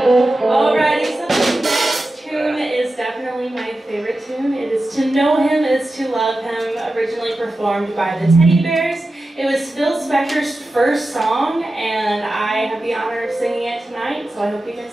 Alrighty, so the next tune is definitely my favorite tune. It is To Know Him is to Love Him, originally performed by the Teddy Bears. It was Phil Spector's first song, and I have the honor of singing it tonight, so I hope you guys.